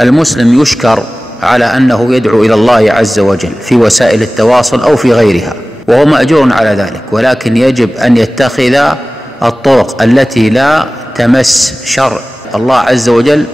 المسلم يشكر على أنه يدعو إلى الله عز وجل في وسائل التواصل أو في غيرها وهو مأجور على ذلك ولكن يجب أن يتخذ الطرق التي لا تمس شرع الله عز وجل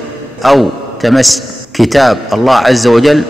أو تمس كتاب الله عز وجل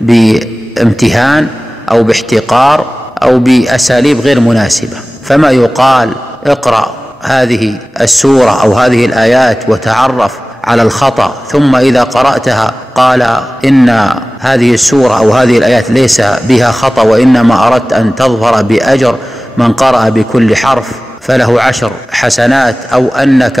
بامتهان أو باحتقار أو بأساليب غير مناسبة. فما يقال اقرأ هذه السورة أو هذه الآيات وتعرف على الخطأ ثم إذا قرأتها قال إن هذه السورة أو هذه الآيات ليس بها خطأ وإنما أردت أن تظفر بأجر من قرأ بكل حرف فله عشر حسنات أو أنك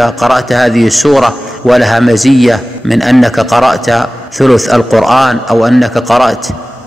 قرأت هذه السورة ولها مزية من أنك قرأت ثلث القرآن أو أنك قرأت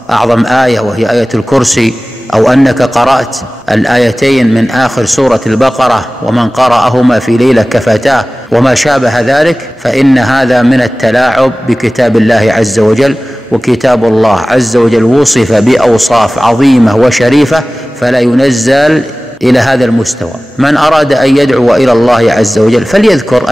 أعظم آية وهي آية الكرسي. أو أنك قرأت الآيتين من آخر سورة البقرة ومن قرأهما في ليلة كفتاه وما شابه ذلك فإن هذا من التلاعب بكتاب الله عز وجل وكتاب الله عز وجل وصف بأوصاف عظيمة وشريفة فلا ينزل إلى هذا المستوى. من أراد أن يدعو إلى الله عز وجل فليذكر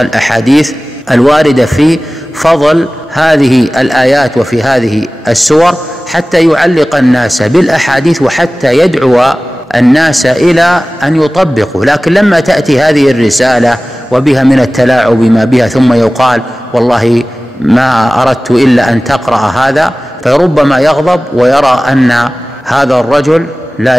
الأحاديث الواردة في فضل هذه الآيات وفي هذه السور حتى يعلق الناس بالأحاديث وحتى يدعو الناس إلى أن يطبقوا. لكن لما تأتي هذه الرسالة وبها من التلاعب ما بها ثم يقال والله ما أردت إلا أن تقرأ هذا فربما يغضب ويرى أن هذا الرجل لا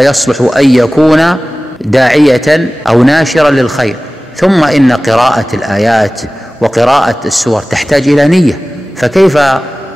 يصلح أن يكون داعية أو ناشرا للخير. ثم إن قراءة الآيات وقراءة السور تحتاج إلى نية. فكيف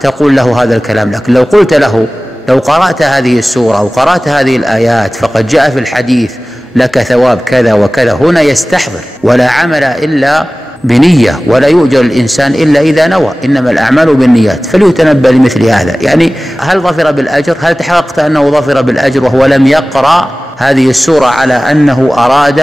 تقول له هذا الكلام؟ لكن لو قلت له لو قرأت هذه السورة أو قرأت هذه الآيات فقد جاء في الحديث لك ثواب كذا وكذا هنا يستحضر. ولا عمل إلا بنية ولا يؤجر الإنسان إلا إذا نوى إنما الأعمال بالنيات. فليتنبه لمثل هذا. يعني هل ظفر بالأجر؟ هل تحققت أنه ظفر بالأجر وهو لم يقرأ هذه السورة على أنه أراد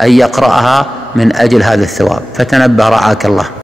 أن يقرأها من أجل هذا الثواب؟ فتنبه رعاك الله.